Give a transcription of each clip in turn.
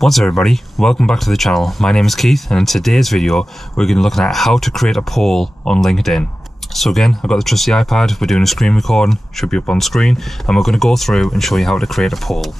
What's up everybody, welcome back to the channel. My name is Keith and in today's video we're going to be looking at how to create a poll on LinkedIn. So again, I've got the trusty iPad, we're doing a screen recording, should be up on screen, and we're going to go through and show you how to create a poll.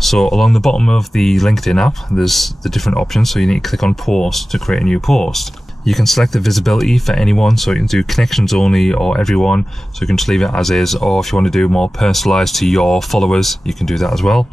So along the bottom of the LinkedIn app, there's the different options, so you need to click on post to create a new post. You can select the visibility for anyone, so you can do connections only or everyone, so you can just leave it as is, or if you want to do more personalized to your followers, you can do that as well.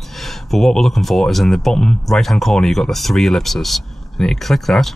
But what we're looking for is in the bottom right hand corner, you've got the three ellipses. you need to click that,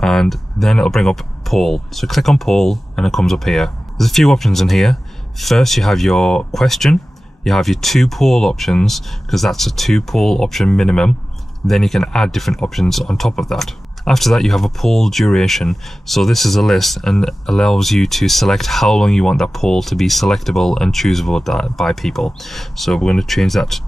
and then it'll bring up poll. So click on poll, and it comes up here. There's a few options in here. First, you have your question, you have your two poll options, because that's a two poll option minimum. Then you can add different options on top of that. After that, you have a poll duration. So this is a list and allows you to select how long you want that poll to be selectable and choosable by people. So we're going to change that to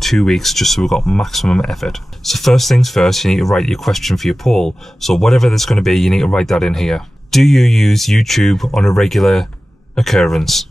two weeks just so we've got maximum effort. So first things first, you need to write your question for your poll. So whatever that's going to be, you need to write that in here. Do you use YouTube on a regular occurrence?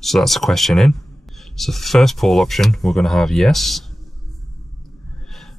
So that's the question in. So first poll option, we're going to have yes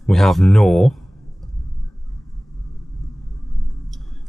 we have no.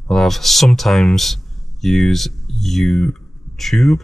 I'll have sometimes use YouTube.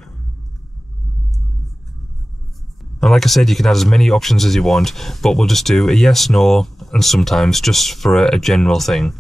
And like I said, you can add as many options as you want, but we'll just do a yes, no, and sometimes just for a, a general thing.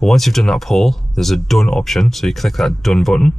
But once you've done that poll, there's a done option. So you click that done button.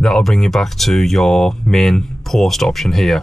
That'll bring you back to your main post option here.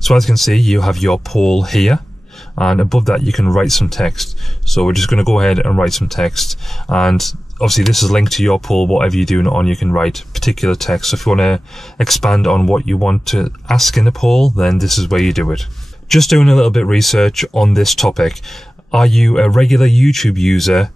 So as you can see, you have your poll here and above that you can write some text. So we're just going to go ahead and write some text and obviously this is linked to your poll, whatever you're doing on, you can write particular text. So if you want to expand on what you want to ask in a poll, then this is where you do it. Just doing a little bit research on this topic. Are you a regular YouTube user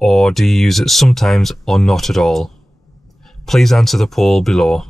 or do you use it sometimes or not at all? Please answer the poll below.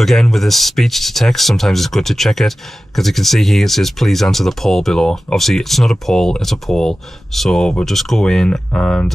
So again, with this speech to text, sometimes it's good to check it because you can see here it says, please answer the poll below. Obviously, it's not a poll, it's a poll. So we'll just go in and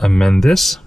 amend this.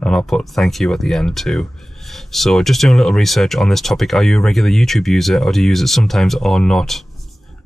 And I'll put thank you at the end too. So just doing a little research on this topic. Are you a regular YouTube user or do you use it sometimes or not?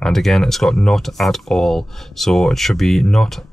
And again, it's got not at all. So it should be not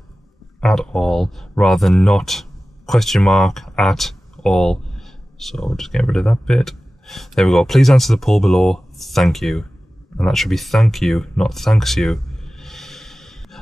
at all rather than not question mark at all so we'll just get rid of that bit. There we go. Please answer the poll below. Thank you. And that should be thank you, not thanks you.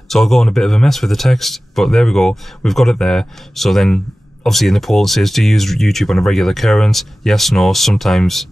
So I'll go on a bit of a mess with the text, but there we go. We've got it there. So then, obviously in the poll it says, do you use YouTube on a regular occurrence? Yes, no, sometimes.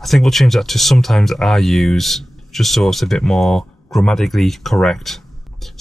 I think we'll change that to sometimes I use, just so it's a bit more grammatically correct.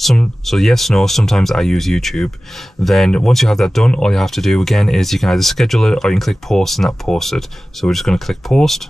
Some, so yes, no, sometimes I use YouTube. Then once you have that done, all you have to do again is you can either schedule it or you can click post and that posts it So we're just going to click post.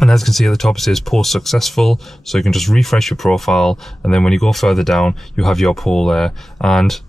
And as you can see at the top, it says post successful. So you can just refresh your profile. And then when you go further down, you have your poll there. And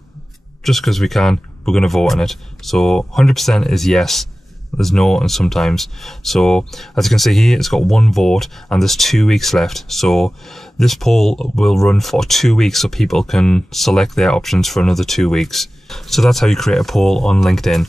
just because we can, we're going to vote on it. So 100% is yes. There's no and sometimes. So as you can see here, it's got one vote and there's two weeks left. So this poll will run for two weeks so people can select their options for another two weeks. So that's how you create a poll on LinkedIn.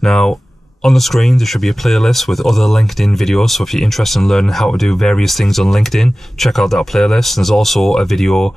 Now, on the screen, there should be a playlist with other LinkedIn videos. So if you're interested in learning how to do various things on LinkedIn, check out that playlist. There's also a video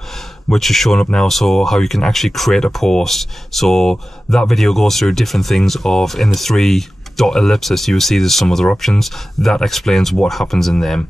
which is showing up now. So how you can actually create a post. So that video goes through different things of in the three dot ellipsis, you will see there's some other options. That explains what happens in them.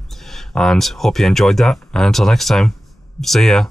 And hope you enjoyed that. And until next time, see ya.